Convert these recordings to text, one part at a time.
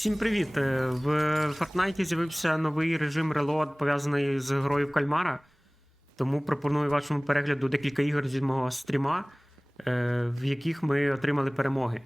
Всім привіт! Е, В Fortnite з'явився новий режим Reload, пов'язаний з грою в кальмара. Тому пропоную вашому перегляду декілька ігор зі мого стріма, е, в яких ми отримали перемоги.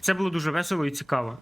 Це було дуже весело і цікаво.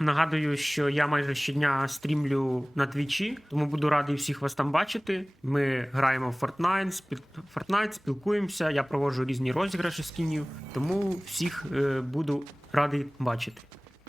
Нагадую, що я майже щодня стрімлю на твічі, тому буду радий всіх вас там бачити. Ми граємо в Fortnite, спіл... Fortnite спілкуємося, я проводжу різні розіграші скінів, тому всіх е, буду радий бачити.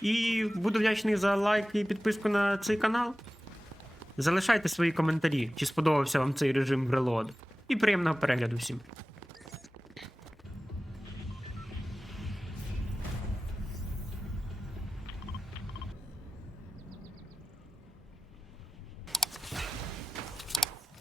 І буду вдячний за лайк і підписку на цей канал. Залишайте свої коментарі, чи сподобався вам цей режим Reload. І приємного перегляду всім.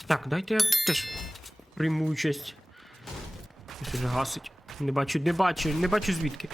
Так, дайте я теж прийму участь. Щось вже гасить. Не бачу, не бачу, не бачу звідки.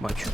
Бачу.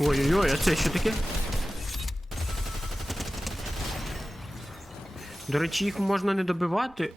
Ой-ой-ой, а це що таке? До речі, їх можна не добивати,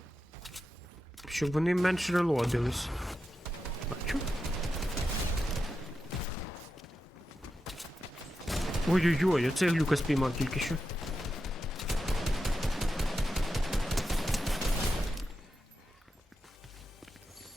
щоб вони менше релодились. Бачу. Ой-ой-ой, я цей глюка спіймав тільки що.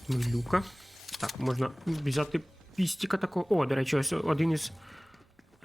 Глюка. Так, можна взяти пістіка такого. О, до речі, ось один із.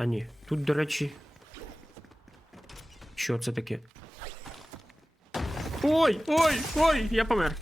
А ні, тут, до речі. Що це таке? Ой, ой, ой, я помер.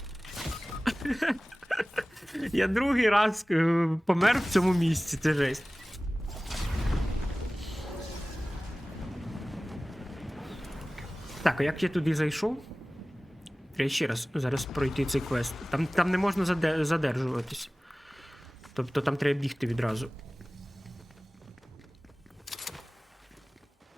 я другий раз е, помер в цьому місці, це жесть. Так, а як я туди зайшов? Треба ще раз зараз пройти цей квест. Там, там не можна задержуватись. Тобто там треба бігти відразу.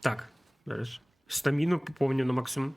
Так, зараз. Стаміну поповню на максимум.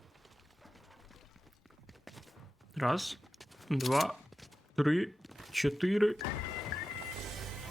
Раз, два, три, чотири.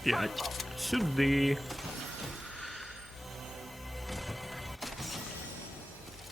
П'ять. Сюди.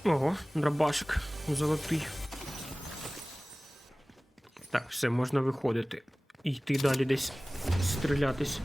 Ого, дробашик золотий. Так, все, можна виходити. І йти далі десь стрілятись.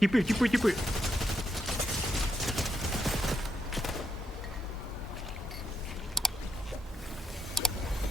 Тіпи, тіпи, тіпи.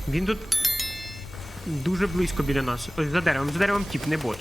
Він тут дуже близько біля нас. Ось за деревом, за деревом тіп, не бот.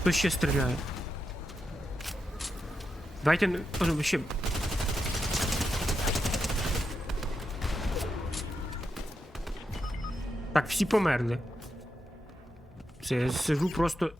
Хто ще стріляє? Давайте не- ще. Так, всі померли. Все, я сижу просто.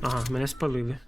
Ага, мене спалили.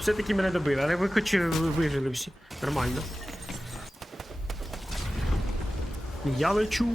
Все-таки мене добили, але ви хоч вижили всі. Нормально. Я лечу.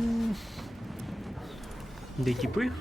Де тіпи?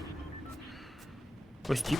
Ось тіп.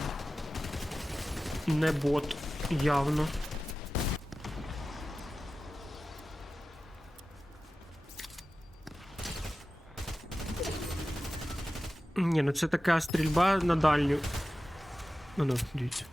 Не бот, явно. Ні, ну це така стрільба на дальню. Ну ну, дивіться.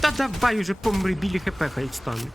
Та давай уже помри, білі хп хай стане.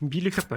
Білі хп.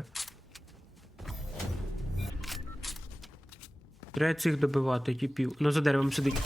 Треба цих добивати, типів. Ну за деревом сидить.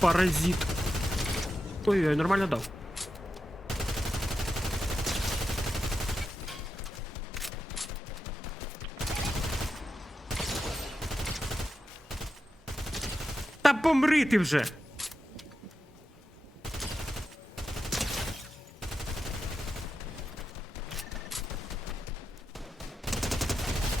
Паразит. Ой-ой, нормально дав. Та помри ти вже!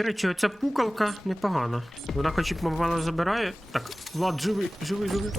До речі, оця пукалка непогана. Вона хоч і помало забирає. Так, Влад, живий, живий, живий.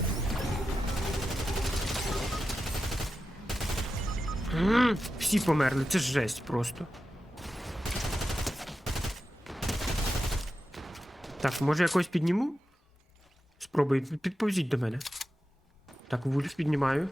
М, Всі померли, це ж жесть просто. Так, може якось підніму? Спробуй, підповзіть до мене. Так, вульф піднімаю.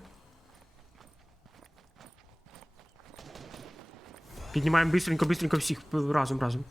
Піднімаємо бистренько, бистренько всіх разом, разом.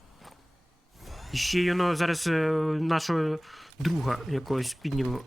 І ще й воно зараз е, нашого друга якогось підняло.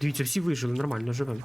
Дивіться, всі вижили, нормально, живемо.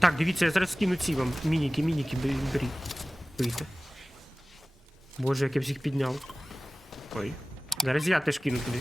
Так, дивіться, я зараз скину ці вам. Мініки, мініки, бе- беріть. Бийте. Боже, як я всіх підняв. Ой. Зараз я теж кину туди.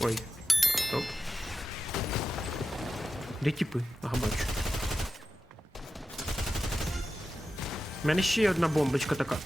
Ой. Стоп. Де тіпи? Ага, бачу. У мене ще одна бомбочка така.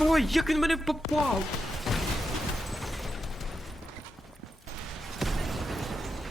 Ой, як він мене попав!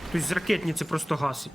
Хтось з ракетниці просто гасить.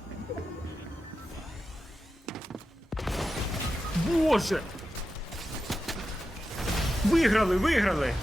Боже! Виграли, виграли!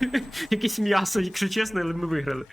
Якесь м'ясо, якщо чесно, але ми виграли.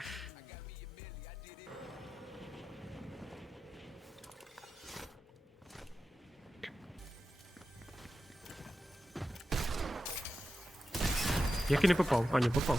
Як і не попав? А, не попав.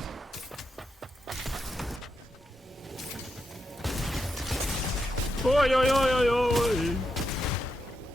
Ой-ой-ой-ой-ой.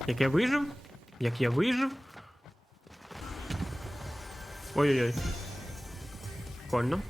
Як я вижив? Як я вижив? Ой-ой-ой. Прикольно.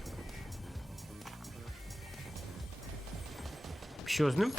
Що з ним?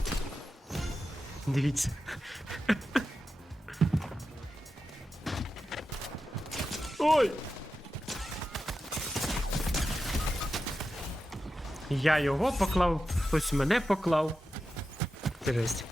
Дивіться. Ой! Я його поклав, хтось мене поклав. Жесть.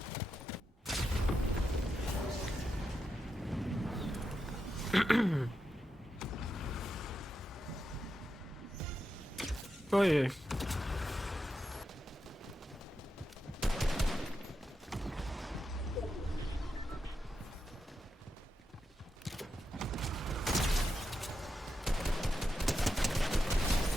Ой-ой.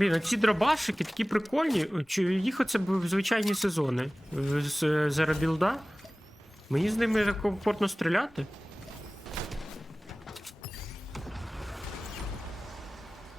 Блін, ці дробашики такі прикольні. Їх оце в звичайні сезони з Зерабілда? Мені з ними так комфортно стріляти.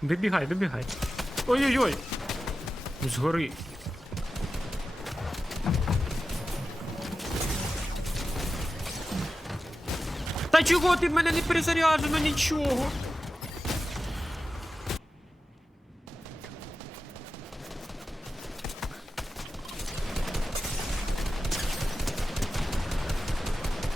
Вибігай, вибігай. Ой-ой-ой! Згори. Та чого ти в мене не перезаряджено нічого?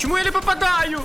Чому я не попадаю?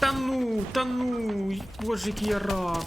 Та ну, та ну, боже, який я рак.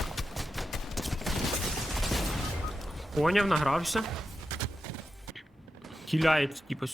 Поняв, награвся. Кіляється, типу.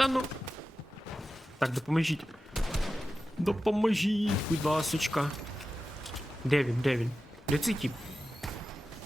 Та ну. Так, допоможіть. Допоможіть, будь ласочка. Де він? Де він? Де цей тип?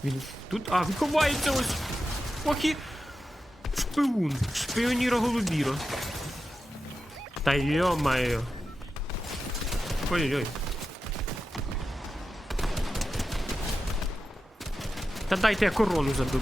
Він тут. А, він ховається ось. Ох. Шпиун. Шпіоніро голубіро. Та йо-моє. Ой-ой-ой. Та дайте я корону заберу.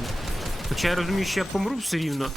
Хоча я розумію, що я помру все рівно.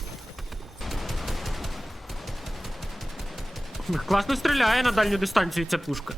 Класно стріляє на дальню дистанцію ця пушка.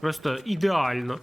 Просто ідеально.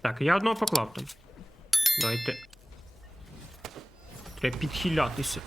Так, я одного поклав там. Давайте. Треба підхилятися.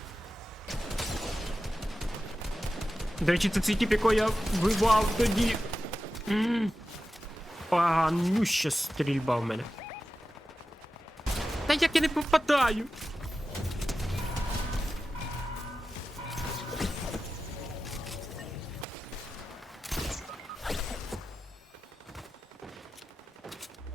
До речі, це цей тип, якого я вбивав тоді. Поганюща стрільба в мене. Та як я не попадаю?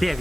Де?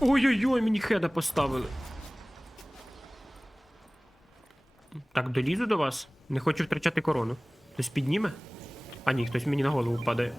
Ой-ой-ой, мені хеда поставили. Так, долізу до вас. Не хочу втрачати корону. Хтось підніме? А ні, хтось мені на голову падає.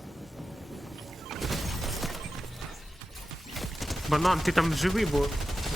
Банан, ти там живий, бо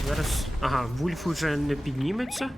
зараз. Ага, Вульф уже не підніметься.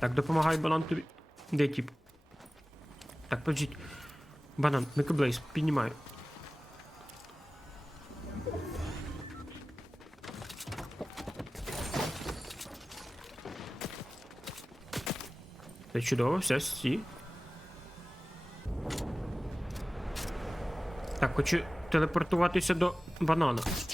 Так, допомагай банан тобі. Де тип? Так, подождіть. Банан, Микаблейс, піднімаю. Це чудово, все, сі. Так, хочу телепортуватися до банана.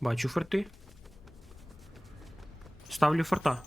Бачу форти. Ставлю форта.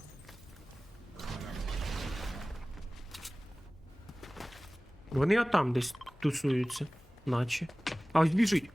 Вони отам десь тусуються, наче. А ось біжить.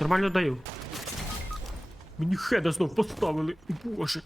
Нормально даю. Мені хеда знов поставили. Боже.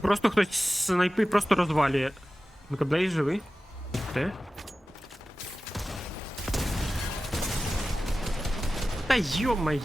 Просто хтось снайпи просто розвалює. Микаблей живий? Де? Та йо-моє.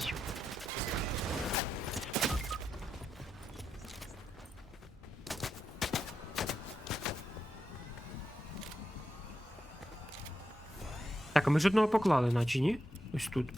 Так, а ми ж одного поклали, наче ні? Ось тут.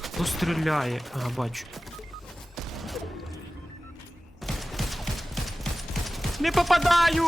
Хто стріляє? Ага, бачу. Не попадаю!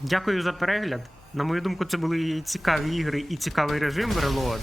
Дякую за перегляд. На мою думку, це були цікаві ігри і цікавий режим Reload.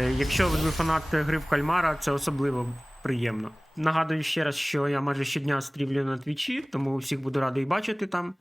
Е, Якщо ви фанат гри в кальмара, це особливо приємно. Нагадую ще раз, що я майже щодня стрімлю на твічі, тому всіх буду радий бачити там.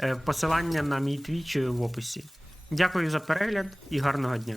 Е, Посилання на мій твіч в описі. Дякую за перегляд і гарного дня.